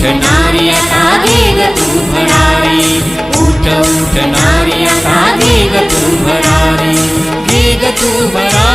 उठणारी आता वेग तू भरारी उठ उठणारी आता वेग तू भरारी वेग तू भरारी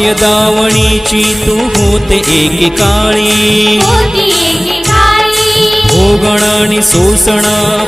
काय दावणीची तू होते होती एकेकाळी भोगण आणि सोसण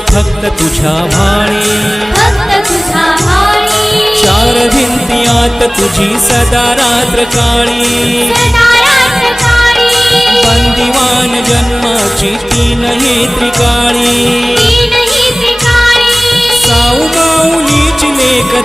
फक्त तुझ्या भाळी चार भिंतीयात तुझी सदा रात्र काळी. बंदिवान जन्माची तीन हे त्रिकाळी.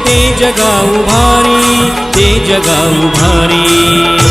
ते जगाऊ भारी ते जगाऊ भारी.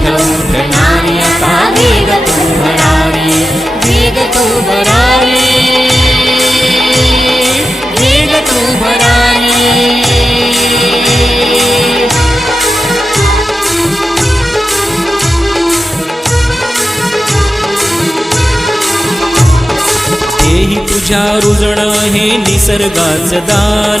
तुझ्या रुजण हे निसर्गाचं दान.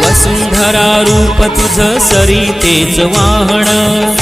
वसुंधरा रूप तुझ सरितेच वाहन.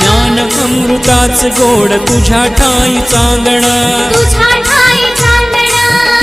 ज्ञान अमृताच गोड तुझ्या ठाई चांदण.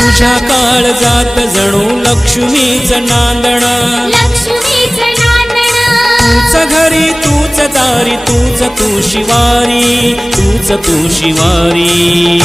तुझ्या काळ जात जणू लक्ष्मीच नांदण. लक्ष्मीचं नांदण. तूच घरी तूच दारी तूच तू शिवारी. तूच तू शिवारी.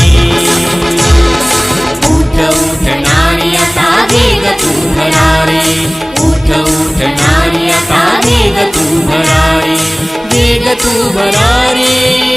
उठ उठणारी आता वेग तू भरारे उठ उठणारी आता वेग तू भरारे वेग तू भरारी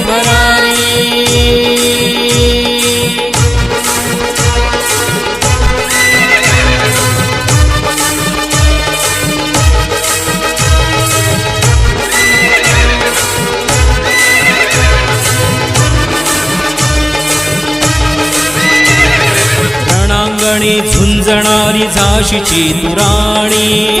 रणांगणी झुंजणारी झाशीची तुराणी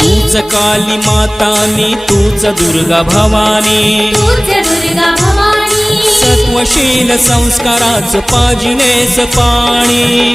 तूच काली मातानी तूच दुर्गा भवानी. तूच दुर्गा भवानी. सत्वशील संस्काराच पाजलीस पाणी.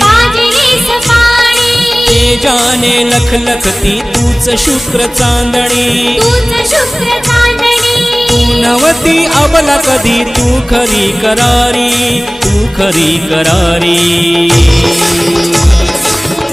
तेजाने लखलखती तूच शुक्र चांदणी. नवती अबला कधी तू खरी करारी तू खरी करारी.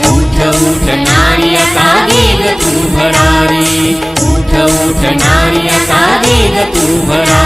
उठ उठणारी आता वेग तू भरारी. उठ उठणारी आता वेग तू भरारी.